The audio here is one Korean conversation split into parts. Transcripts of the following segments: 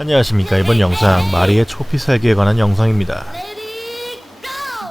안녕하십니까. 이번 영상 마리의 초피살기에 관한 영상입니다.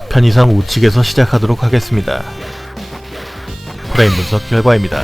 편의상 우측에서 시작하도록 하겠습니다. 프레임 분석 결과입니다.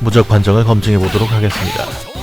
무적 판정을 검증해 보도록 하겠습니다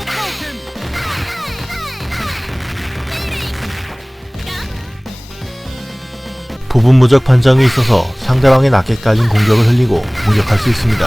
부분 무적 판정이 있어서 상대방의 낮게 깔린 공격을 흘리고 공격할 수 있습니다.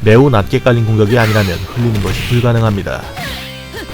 매우 낮게 깔린 공격이 아니라면 흘리는 것이 불가능합니다.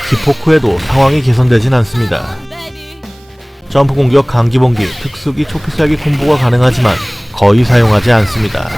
기포크에도 상황이 개선되진 않습니다. 점프 공격 강기본기, 특수기, 초피살기 콤보가 가능하지만 거의 사용하지 않습니다.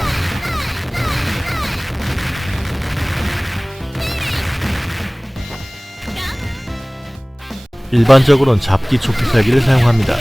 일반적으로는 잡기 초피살기를 사용합니다.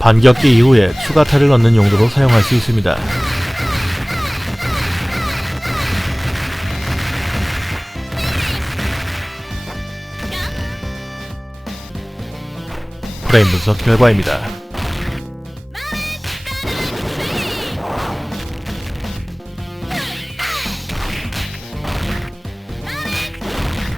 반격기 이후에 추가타를 넣는 용도로 사용할 수 있습니다. 프레임 분석 결과입니다.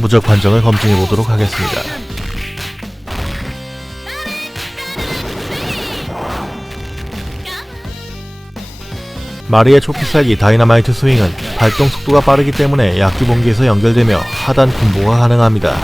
무적 판정을 검증해 보도록 하겠습니다. 마리의 초피살기 다이너마이트 스윙은 발동 속도가 빠르기 때문에 약기봉기에서 연결되며 하단 콤보가 가능합니다.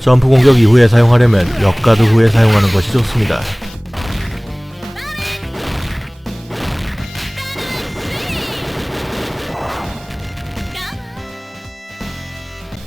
점프 공격 이후에 사용하려면 역가드 후에 사용하는 것이 좋습니다.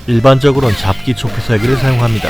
일반적으로는 잡기 초피살기를 사용합니다.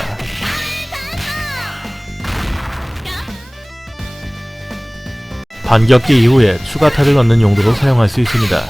반격기 이후에 추가타를 넣는 용도로 사용할 수 있습니다.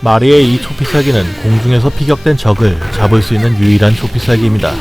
마리의 이 초피살기는 공중에서 피격된 적을 잡을 수 있는 유일한 초피살기입니다.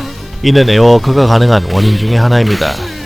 이는 에어워크가 가능한 원인 중의 하나입니다.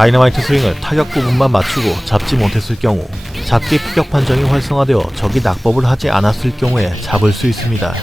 다이너마이트 스윙을 타격 부분만 맞추고 잡지 못했을 경우 잡기 피격 판정이 활성화되어 적이 낙법을 하지 않았을 경우에 잡을 수 있습니다.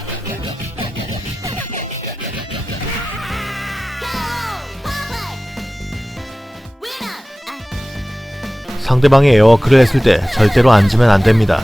상대방이 에어워크를 했을 때 절대로 앉으면 안 됩니다.